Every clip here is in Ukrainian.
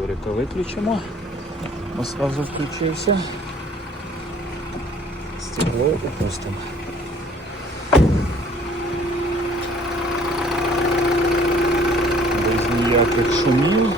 Давайте виключимо. Ось Сразу включився. Стекло опустимо. Без ніяких шумів.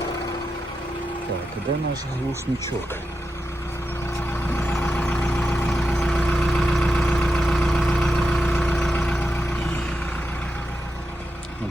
Так, де наш глушничок?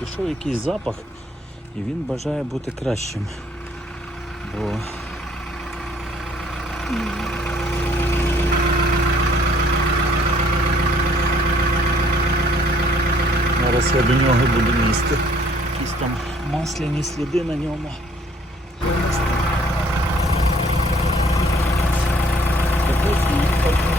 Пішов якийсь запах і він бажає бути кращим. Бо зараз я до нього буду місти. Якісь там масляні сліди на ньому.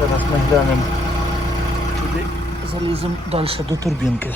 Зараз ми глянемо заліземо далі до турбінки.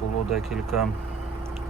Було декілька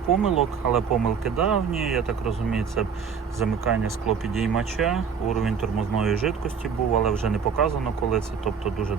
помилок, але помилки давні. Я так розумію, це замикання склопідіймача, уровень тормозної жидкості був, але вже не показано, коли це, тобто дуже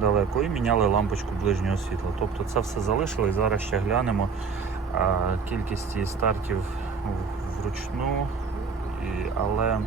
далеко. І міняли лампочку ближнього світла. Тобто це все залишили. Зараз ще глянемо кількість стартів вручну, але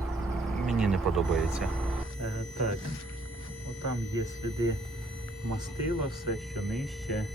мені не подобається. Е, так, отам є сліди мастила, все що нижче. Е,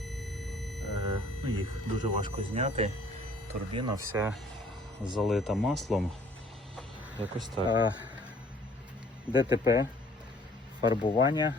ну, їх дуже важко зняти. Турбіна вся залита маслом. Якось так. ДТП, фарбування,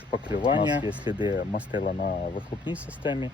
шпаклювання. У нас є сліди мастила на вихлопній системі.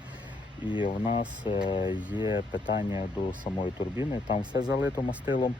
І в нас е, є питання до самої турбіни. Там все залито мастилом.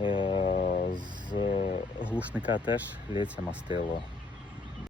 Е, З глушника теж лється мастило.